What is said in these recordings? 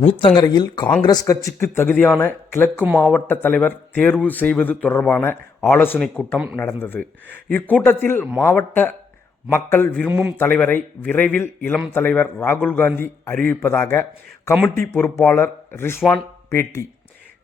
ஊத்தங்கரையில் காங்கிரஸ் கட்சிக்கு தகுதியான கிழக்கு மாவட்ட தலைவர் தேர்வு செய்வது தொடர்பான ஆலோசனைக் கூட்டம் நடந்தது. இக்கூட்டத்தில் மாவட்ட மக்கள் விரும்பும் தலைவரை விரைவில் இளம் தலைவர் ராகுல் காந்தி அறிவிப்பதாக கமிட்டி பொறுப்பாளர் ரிஷ்வான் பேட்டி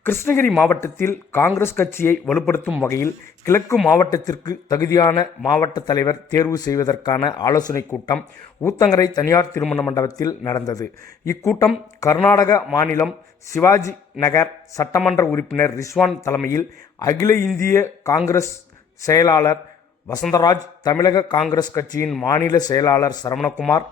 கிருஷ்ணகிரி மாவட்டத்தில் காங்கிரஸ் கட்சியை வலுப்படுத்தும் வகையில் கிழக்கு மாவட்டத்திற்கு தகுதியான மாவட்ட தலைவர் தேர்வு செய்வதற்கான ஆலோசனைக் கூட்டம் ஊத்தங்கரை தனியார் திருமண மண்டபத்தில் நடந்தது. இக்கூட்டம் கர்நாடக மாநிலம் சிவாஜி நகர் சட்டமன்ற உறுப்பினர் ரிஸ்வான் தலைமையில் அகில இந்திய காங்கிரஸ் செயலாளர் வசந்தராஜ் தமிழக காங்கிரஸ் கட்சியின் மாநில செயலாளர் சரவணகுமார்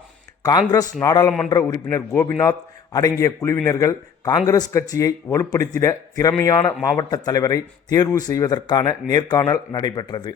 காங்கிரஸ் நாடாளுமன்ற உறுப்பினர் கோபிநாத் அடங்கிய குழுவினர்கள் காங்கிரஸ் கட்சியை வலுப்படுத்திட திறமையான மாவட்ட தலைவரை தேர்வு செய்வதற்கான நேர்காணல் நடைபெற்றது.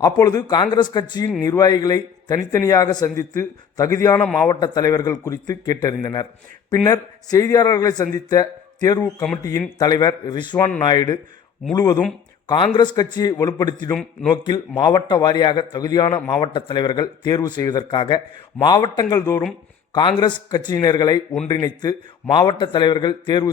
அப்பொழுது காங்கிரஸ் கட்சியின் நிர்வாகிகளை தனித்தனியாக சந்தித்து தகுதியான மாவட்ட தலைவர்கள் குறித்து கேட்டறிந்தனர். பின்னர் செய்தியாளர்களை சந்தித்த தேர்வு கமிட்டியின் தலைவர் ரிஷ்வான் நாயுடு முழுவதும் காங்கிரஸ் கட்சியை வலுப்படுத்திடும் நோக்கில் மாவட்ட வாரியாக தகுதியான மாவட்ட தலைவர்கள் தேர்வு செய்வதற்காக மாவட்டங்கள் தோறும் காங்கிரஸ் கட்சியினர்களை ஒன்றிணைத்து மாவட்ட தலைவர்கள் தேர்வு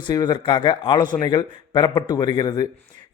செய்வதற்காக ஆலோசனைகள் பெறப்பட்டு வருகிறது.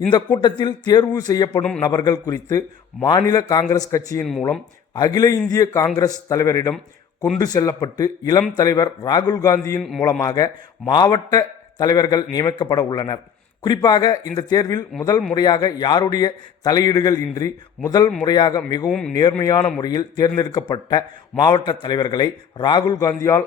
இந்த கூட்டத்தில் தேர்வு செய்யப்படும் நபர்கள் குறித்து மாநில காங்கிரஸ் கட்சியின் மூலம் அகில இந்திய காங்கிரஸ் தலைவரிடம் கொண்டு செல்லப்பட்டு இளம் தலைவர் ராகுல் காந்தியின் மூலமாக மாவட்ட தலைவர்கள் நியமிக்கப்பட உள்ளனர். குறிப்பாக இந்த தேர்வில் முதல் முறையாக யாருடைய தலையீடுகள் இன்றி முதல் முறையாக மிகவும் நேர்மையான முறையில் தேர்ந்தெடுக்கப்பட்ட மாவட்ட தலைவர்களை ராகுல் காந்தியால்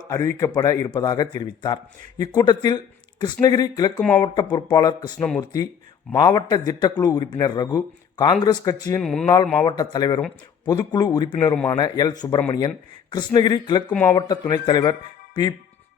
அறிவிக்கப்பட இருப்பதாக தெரிவித்தார். இக்கூட்டத்தில் கிருஷ்ணகிரி கிழக்கு மாவட்ட பொறுப்பாளர் கிருஷ்ணமூர்த்தி மாவட்ட திட்டக்குழு உறுப்பினர் ரகு காங்கிரஸ் கட்சியின் முன்னாள் மாவட்ட தலைவரும் பொதுக்குழு உறுப்பினருமான எல். சுப்பிரமணியன் கிருஷ்ணகிரி கிழக்கு மாவட்ட துணைத் தலைவர் பி.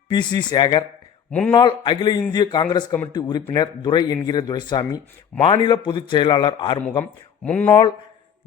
பி. சி. சேகர் முன்னாள் அகில இந்திய காங்கிரஸ் கமிட்டி உறுப்பினர் துரை என்கிற துரைசாமி மாநில பொதுச் செயலாளர் ஆறுமுகம் முன்னாள்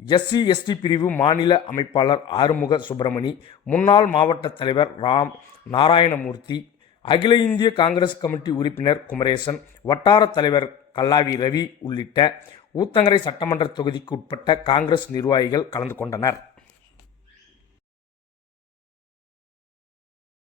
எஸ்சி எஸ்டி பிரிவு மாநில அமைப்பாளர் ஆறுமுக சுப்பிரமணி முன்னாள் மாவட்ட தலைவர் ராம் நாராயணமூர்த்தி அகில இந்திய காங்கிரஸ் கமிட்டி உறுப்பினர் குமரேசன் வட்டார தலைவர் கல்லாவி ரவி உள்ளிட்ட ஊத்தங்கரை சட்டமன்ற தொகுதிக்கு உட்பட்ட காங்கிரஸ் நிர்வாகிகள் கலந்து கொண்டனர்.